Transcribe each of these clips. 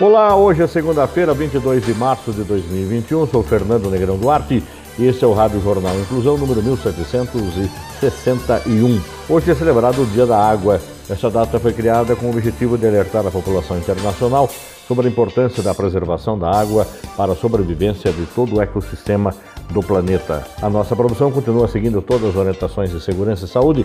Olá, hoje é segunda-feira, 22 de março de 2021. Sou Fernando Negrão Duarte e esse é o Rádio Jornal Inclusão número 1761. Hoje é celebrado o Dia da Água. Essa data foi criada com o objetivo de alertar a população internacional sobre a importância da preservação da água para a sobrevivência de todo o ecossistema do planeta. A nossa produção continua seguindo todas as orientações de segurança e saúde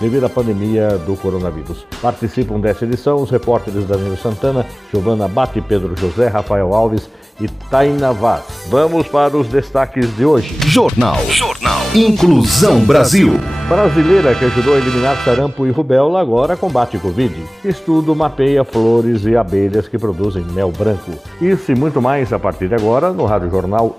devido à pandemia do coronavírus. Participam dessa edição os repórteres Danilo Santana, Giovana Bate, Pedro José, Rafael Alves e Taina Vaz. Vamos para os destaques de hoje. Jornal. Jornal. Inclusão Brasil. Brasileira que ajudou a eliminar sarampo e rubéola agora combate Covid. Estudo mapeia flores e abelhas que produzem mel branco. Isso e muito mais a partir de agora no Rádio Jornal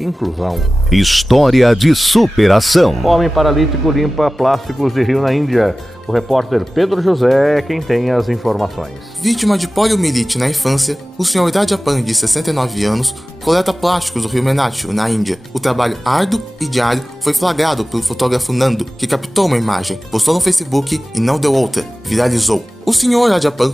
Inclusão. História de superação. Homem paralítico limpa plásticos de rio na Índia. O repórter Pedro José é quem tem as informações. Vítima de poliomielite na infância, o senhor Rajapan, de 69 anos, coleta plásticos do rio Menatio, na Índia. O trabalho árduo e diário foi flagrado pelo fotógrafo Nando, que captou uma imagem, postou no Facebook e não deu outra, viralizou. O senhor Rajapan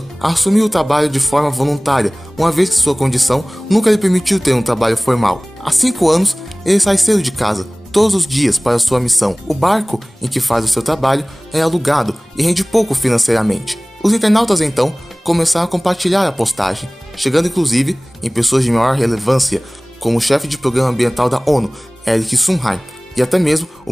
assumiu o trabalho de forma voluntária, uma vez que sua condição nunca lhe permitiu ter um trabalho formal. Há cinco anos, ele sai cedo de casa, todos os dias para sua missão. O barco em que faz o seu trabalho é alugado e rende pouco financeiramente. Os internautas então começaram a compartilhar a postagem, chegando inclusive em pessoas de maior relevância, como o chefe de programa ambiental da ONU, Eric Sunheim, e até mesmo o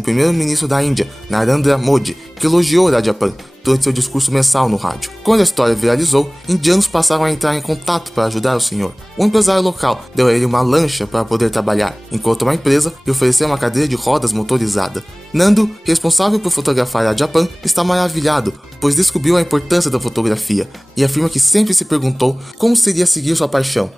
primeiro-ministro da Índia, Narendra Modi, que elogiou Rajapan durante seu discurso mensal no rádio. Quando a história viralizou, indianos passaram a entrar em contato para ajudar o senhor. Um empresário local deu a ele uma lancha para poder trabalhar, enquanto uma empresa lhe ofereceu uma cadeira de rodas motorizada. Nando, responsável por fotografar a Japan, está maravilhado, pois descobriu a importância da fotografia e afirma que sempre se perguntou como seria seguir sua paixão.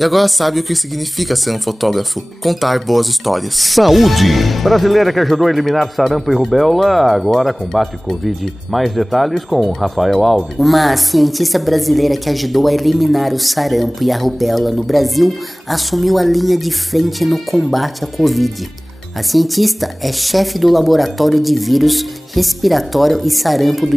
E agora sabe o que significa ser um fotógrafo: contar boas histórias. Saúde. Brasileira que ajudou a eliminar sarampo e rubéola, agora combate Covid. Mais detalhes com Rafael Alves. Uma cientista brasileira que ajudou a eliminar o sarampo e a rubéola no Brasil assumiu a linha de frente no combate à Covid. A cientista é chefe do laboratório de vírus respiratório e sarampo do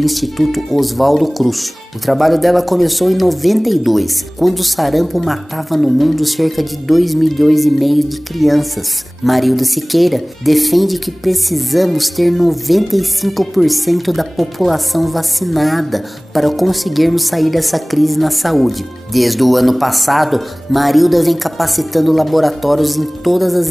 Instituto Oswaldo Cruz. O trabalho dela começou em 92, quando o sarampo matava no mundo cerca de 2 milhões e meio de crianças. Marilda Siqueira defende que precisamos ter 95% da população vacinada para conseguirmos sair dessa crise na saúde. Desde o ano passado, Marilda vem capacitando laboratórios em todas as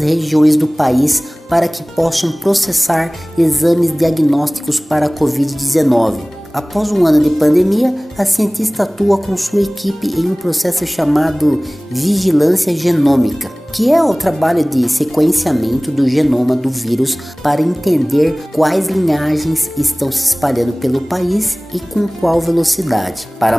regiões do país para que possam processar exames diagnósticos para a Covid-19. Após um ano de pandemia, a cientista atua com sua equipe em um processo chamado vigilância genômica, que é o trabalho de sequenciamento do genoma do vírus para entender quais linhagens estão se espalhando pelo país e com qual velocidade. Para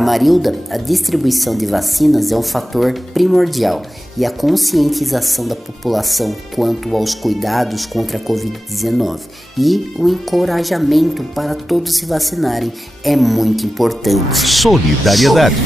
Marilda, a distribuição de vacinas é um fator primordial e a conscientização da população quanto aos cuidados contra a Covid-19 e o encorajamento para todos se vacinarem é muito importante. Solidariedade.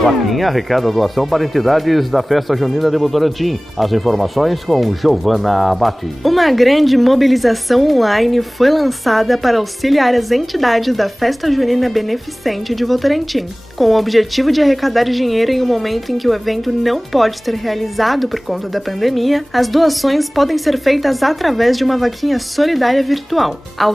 Vaquinha arrecada doação para entidades da festa junina de Votorantim. As informações com Giovana Abate. Uma grande mobilização online foi lançada para auxiliar as entidades da festa junina beneficente de Votorantim, com o objetivo de arrecadar dinheiro em um momento em que o evento não pode ser realizado por conta da pandemia. As doações podem ser feitas através de uma vaquinha solidária virtual. Ao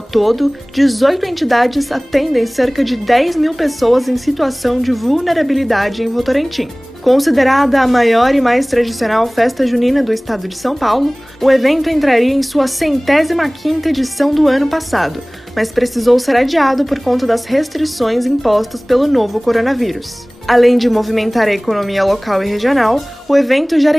todo, 18 entidades atendem cerca de 10 mil pessoas em situação de vulnerabilidade em Votorantim. Considerada a maior e mais tradicional festa junina do estado de São Paulo, o evento entraria em sua centésima quinta edição do ano passado, mas precisou ser adiado por conta das restrições impostas pelo novo coronavírus. Além de movimentar a economia local e regional, o evento gera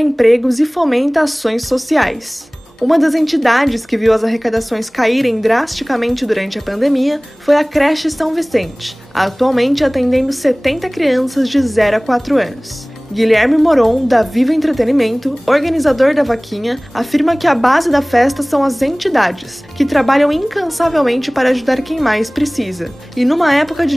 empregos e fomenta ações sociais. Uma das entidades que viu as arrecadações caírem drasticamente durante a pandemia foi a creche São Vicente, atualmente atendendo 70 crianças de 0 a 4 anos. Guilherme Moron, da Viva Entretenimento, organizador da vaquinha, afirma que a base da festa são as entidades, que trabalham incansavelmente para ajudar quem mais precisa. E numa época de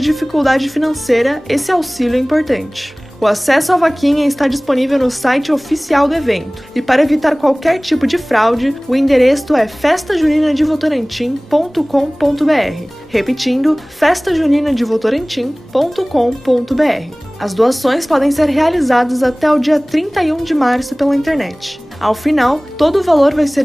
dificuldade financeira, esse auxílio é importante. O acesso à vaquinha está disponível no site oficial do evento. E para evitar qualquer tipo de fraude, o endereço é festajuninadevotorantim.com.br. Repetindo, festajuninadevotorantim.com.br. As doações podem ser realizadas até o dia 31 de março pela internet. Ao final, todo o valor vai ser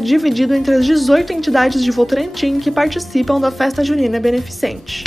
dividido entre as 18 entidades de Votorantim que participam da festa junina beneficente.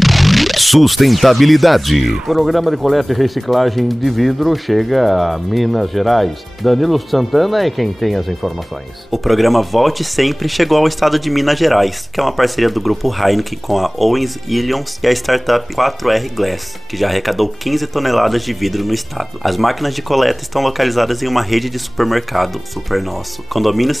Sustentabilidade. O programa de coleta e reciclagem de vidro chega a Minas Gerais. Danilo Santana é quem tem as informações. O programa Volte Sempre chegou ao estado de Minas Gerais, que é uma parceria do grupo Heineken com a Owens Illions e a startup 4R Glass, que já arrecadou 15 toneladas de vidro no estado. As máquinas de coleta estão localizadas em uma rede de supermercado, Super Nosso, condomínios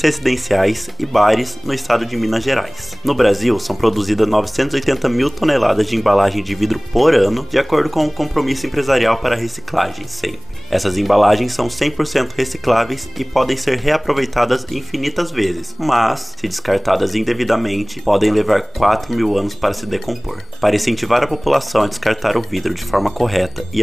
residenciais e bares no estado de Minas Gerais. No Brasil, são produzidas 980 mil toneladas de embalagem de vidro por ano, de acordo com o compromisso empresarial para reciclagem, sempre. Essas embalagens são 100% recicláveis e podem ser reaproveitadas infinitas vezes, mas, se descartadas indevidamente, podem levar 4 mil anos para se decompor. Para incentivar a população a descartar o vidro de forma correta e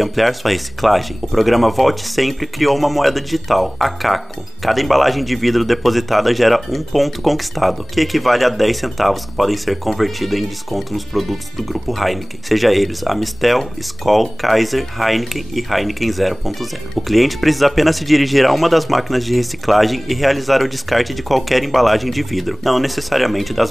ampliar sua reciclagem, o programa Volte Sempre criou uma moeda digital, a Caco. Cada embalagem de vidro depositada gera um ponto conquistado, que equivale a 10 centavos que podem ser convertidos em desconto nos produtos do grupo Heineken, seja eles Amistel, Skoll, Kaiser, Heineken e Heineken 0.0. O cliente precisa apenas se dirigir a uma das máquinas de reciclagem e realizar o descarte de qualquer embalagem de vidro, não necessariamente das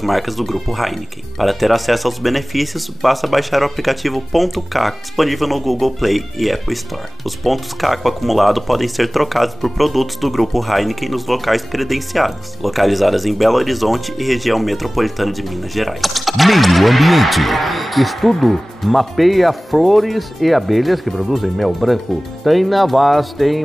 marcas do grupo Heineken. Para ter acesso aos benefícios, basta baixar o aplicativo Ponto Caco, disponível no Google Play e Apple Store. Os pontos Caco acumulados podem ser trocados por produtos do grupo Heineken nos locais credenciados, localizadas em Belo Horizonte e região metropolitana de Minas Gerais. Meio Ambiente. Estudo mapeia flores e abelhas que produzem mel branco. Taina Vaz tem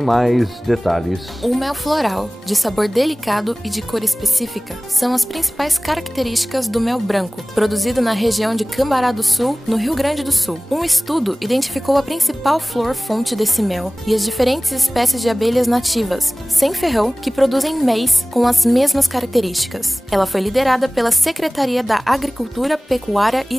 mais detalhes. O mel floral, de sabor delicado e de cor específica, são as principais características do mel branco, produzido na região de Cambará do Sul, no Rio Grande do Sul. Um estudo identificou a principal flor fonte desse mel e as diferentes espécies de abelhas nativas, sem ferrão, que produzem mês com as mesmas características. Ela foi liderada pela Secretaria da Agricultura, Pecuária e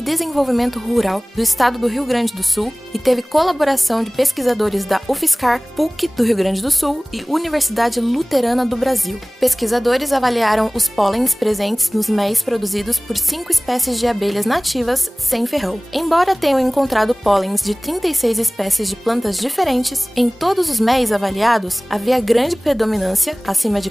Desenvolvimento Rural do Estado do Rio Grande do Sul e teve colaboração de pesquisadores da UFSCar, PUC do Rio Grande do Sul e Universidade Luterana do Brasil. Pesquisadores avaliaram os pólens presentes nos méis produzidos por cinco espécies de abelhas nativas sem ferrão. Embora tenham encontrado pólens de 36 espécies de plantas diferentes, em todos os méis avaliados havia grande predominância, acima de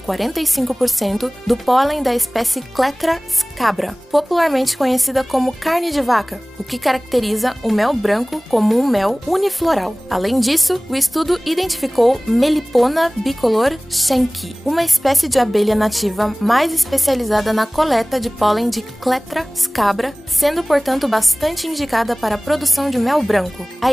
45%, do pólen da espécie Cletra scabra, popularmente conhecida como carne de vaca, o que caracteriza o mel branco como um mel unifloral. Além disso, o estudo identificou Melipona bicolor schenki, uma espécie de abelha nativa mais especializada na coleta de pólen de Cletra scabra, sendo portanto bastante indicada para a produção de mel branco. A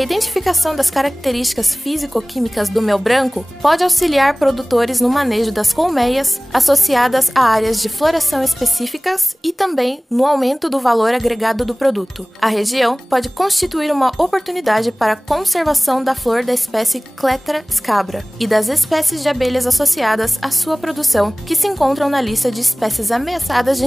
identificação das características físico-químicas do mel branco pode auxiliar produtores no manejo das colmeias associadas a áreas de floração específicas e também no aumento do valor agregado do produto. A região pode constituir uma oportunidade para a conservação da flor da espécie Cletra scabra e das espécies de abelhas associadas à sua produção, que se encontram na lista de espécies ameaçadas de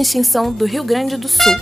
extinção do Rio Grande do Sul.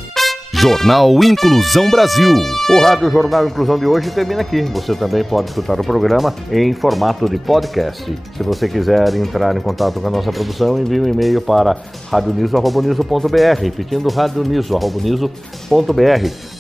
Jornal Inclusão Brasil. O Rádio Jornal Inclusão de hoje termina aqui. Você também pode escutar o programa em formato de podcast. Se você quiser entrar em contato com a nossa produção, envie um e-mail para radioniso.br, repetindo radioniso.br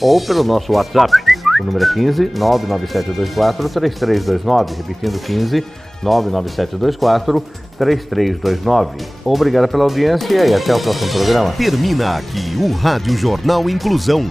ou pelo nosso WhatsApp. O número é 15 99724 3329, repetindo 15 99724 3329. Obrigado pela audiência e até o próximo programa. Termina aqui o Rádio Jornal Inclusão,